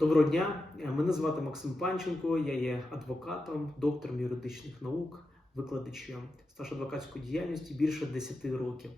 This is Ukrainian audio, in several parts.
Доброго дня, мене звати Максим Панченко, я є адвокатом, доктором юридичних наук, викладачем стаж адвокатської діяльності більше 10 років.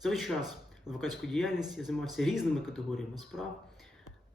За весь час адвокатської діяльності я займався різними категоріями справ,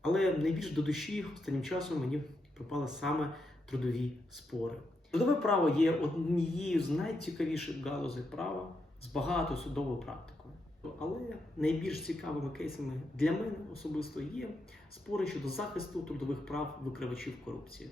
але найбільш до душі останнім часом мені припали саме трудові спори. Трудове право є однією з найцікавіших галузей права з багатою судовою практикою. Але найбільш цікавими кейсами для мене особисто є спори щодо захисту трудових прав викривачів корупції.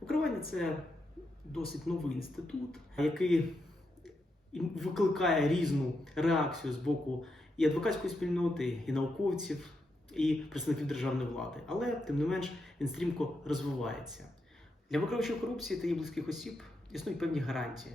Викривання це досить новий інститут, який викликає різну реакцію з боку і адвокатської спільноти, і науковців, і представників державної влади. Але тим не менш він стрімко розвивається. Для викривачів корупції та її близьких осіб існують певні гарантії.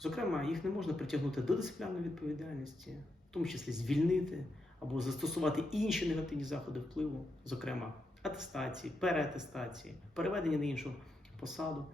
Зокрема, їх не можна притягнути до дисциплінарної відповідальності, тому числі звільнити або застосувати інші негативні заходи впливу, зокрема атестації, переатестації, переведення на іншу посаду,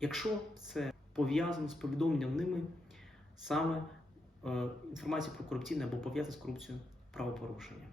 якщо це пов'язано з повідомленням ними саме е, інформації про корупційне або пов'язане з корупцією правопорушення.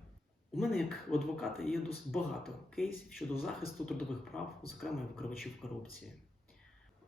У мене як у адвоката є досить багато кейсів щодо захисту трудових прав, зокрема викривачів корупції.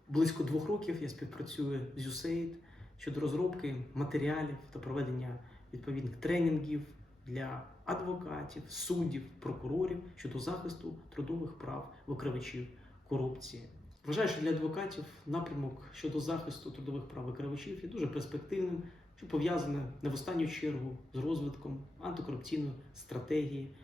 Близько двох років я співпрацюю з USAID щодо розробки матеріалів та проведення відповідних тренінгів для адвокатів, суддів, прокурорів щодо захисту трудових прав викривачів корупції. Вважаю, що для адвокатів напрямок щодо захисту трудових прав викривачів є дуже перспективним, що пов'язане не в останню чергу з розвитком антикорупційної стратегії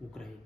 в Україні.